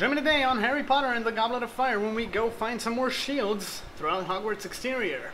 Join me today on Harry Potter and the Goblet of Fire when we go find some more shields throughout Hogwarts exterior.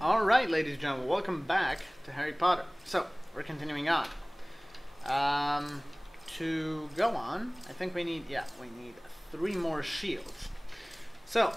Alright, ladies and gentlemen, welcome back to Harry Potter. So, we're continuing on. Um, to go on, I think we need, yeah, we need three more shields. So,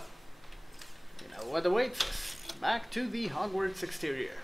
you know what awaits us. Back to the Hogwarts exterior.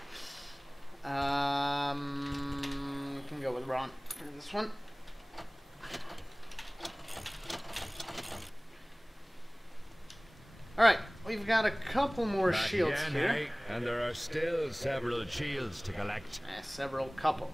Um, we can go with Ron for this one. Alright, we've got a couple more Back shields again, here. eh? And there are still several shields to collect. Eh, several couple.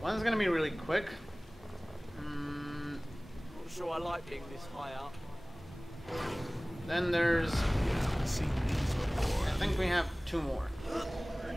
One's gonna be really quick. Mm, Not sure I like being this high up. Then there's, Seen these before. I think we have two more.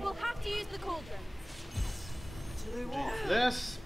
We'll have to use the cauldron. To do what? This,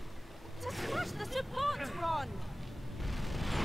To smash the supports, Ron!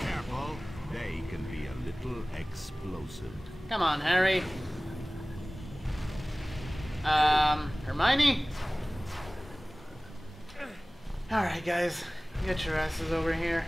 Careful, they can be a little explosive. come on, Harry. Um, Hermione? Alright, guys, get your asses over here.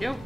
You.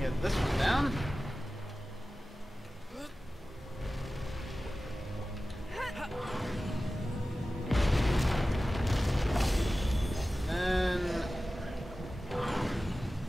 Get this one down.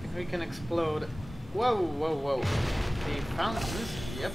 If we can explode. Whoa, whoa, whoa. The fountains. Yep.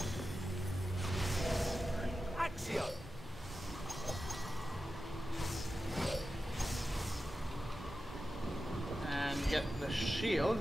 Shield.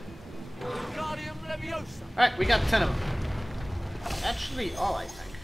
Alright, we got 10 of them. Actually, all I think.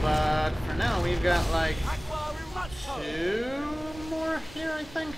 But for now, we've got like two more here, I think.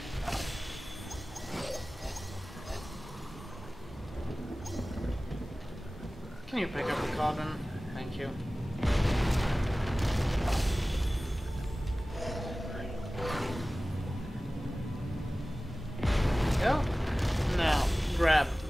Can you pick up the cauldron? Thank you.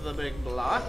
The big block.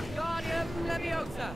Wingardium Leviosa!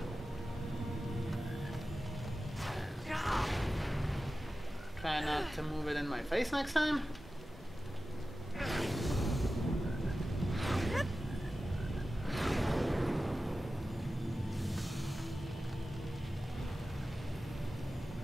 Try not to move it in my face next time.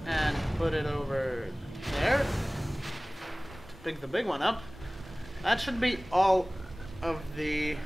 And put it over there. To pick the big one up. That should be all of the...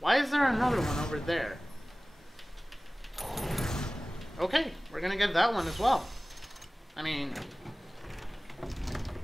Why is there another one over there? Okay, we're gonna get that one as well. I mean,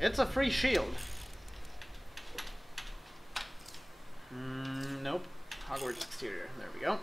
it's a free shield. Mm, nope. Hogwarts exterior. There we go.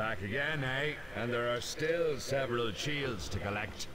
Back again, eh? And there are still several shields to collect.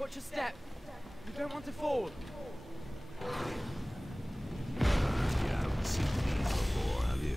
Watch your step! You don't want to fall! You haven't seen these before, have you?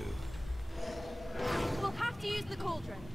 We'll have to use the cauldrons.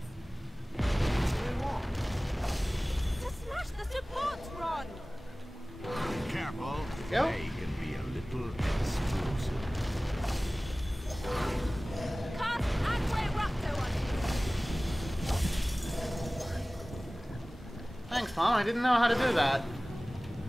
I didn't know how to do that.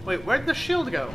Wait, where'd the shield go?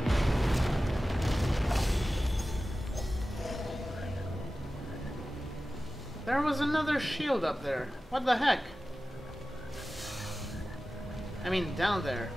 There was another shield up there. What the heck? I mean, down there.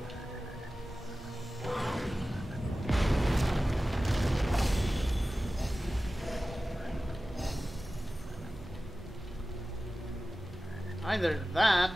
Either that,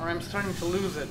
or I'm starting to lose it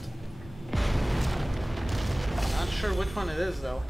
sure which one it is, though.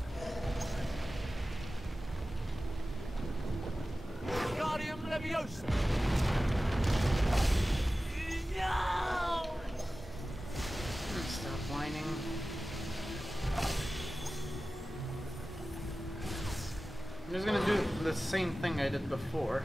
I'm just gonna do the same thing I did before.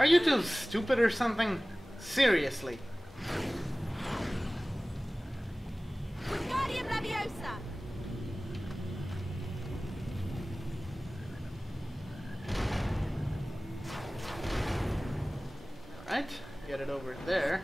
Are you two stupid or something? Seriously. Alright, get it over there.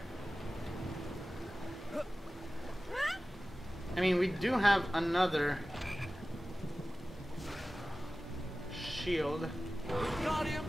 I mean, we do have another shield.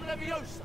Leviosa!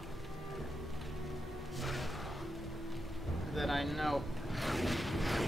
That I know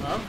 of.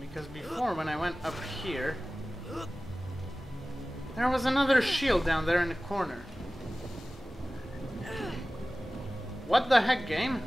Because before, when I went up here, there was another shield down there in the corner. What the heck, game?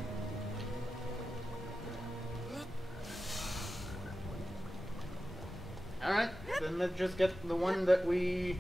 Alright, then let's just get the one that we...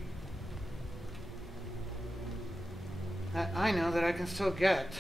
That I know that I can still get.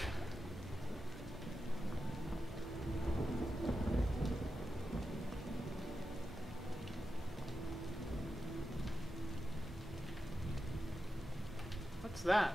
What's that?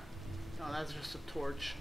Oh, that's just a torch.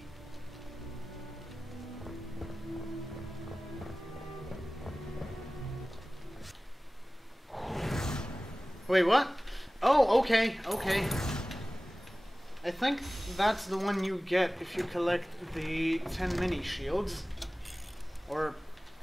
Wait, what? Oh, okay, okay. I think that's the one you get if you collect the 10 mini shields. Or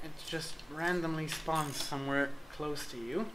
it just randomly spawns somewhere close to you.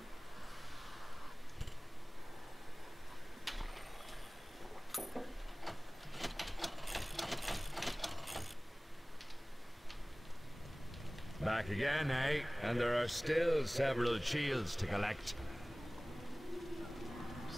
Back again, eh? And there are still several shields to collect.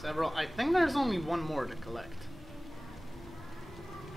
Several. I think there's only one more to collect.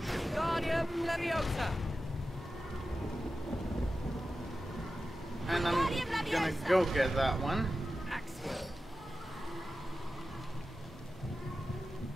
Wingardium Leviosa! And I'm gonna go get that one.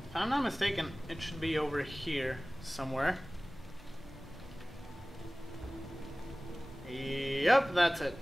If I'm not mistaken, it should be over here somewhere. Yep, that's it.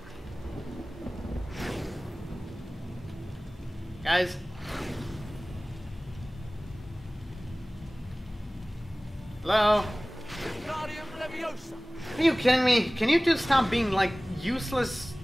Guys. Hello? Are you kidding me? Can you just stop being like useless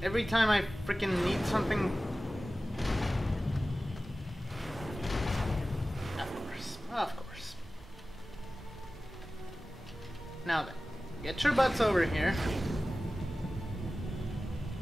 every time I freaking need something? Of course, of course. Now then, get your butts over here.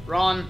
Ron.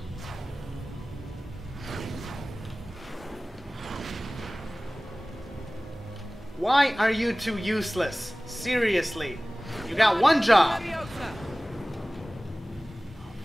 Why are you two useless? Seriously. You got one job.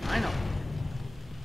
I know.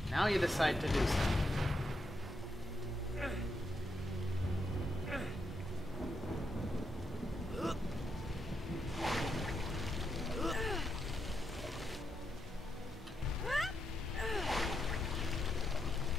Now you decide to do so.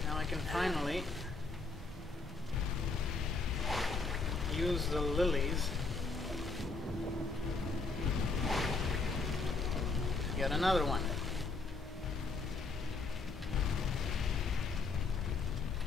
Now I can finally use the lilies get another one.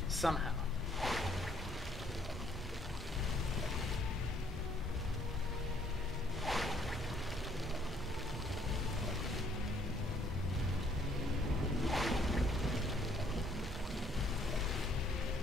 Somehow.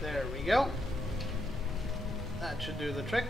There we go. Do the trick.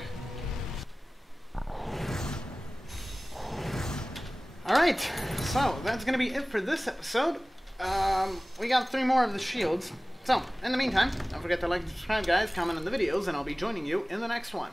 Alright, so that's going to be it for this episode. Um, we got three more of the shields. So, in the meantime, don't forget to like and subscribe, guys, comment on the videos, and I'll be joining you in the next one.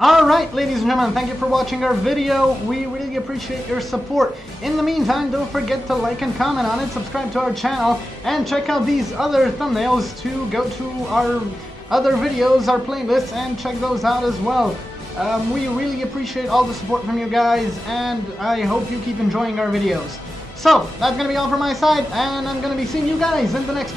Alright, ladies and gentlemen, thank you for watching our video. We really appreciate your support. In the meantime, don't forget to like and comment on it, subscribe to our channel, and check out these other thumbnails to go to our other videos, our playlists, and check those out as well. Um, we really appreciate all the support from you guys, and I hope you keep enjoying our videos. So, that's going to be all from my side, and I'm going to be seeing you guys in the next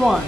one.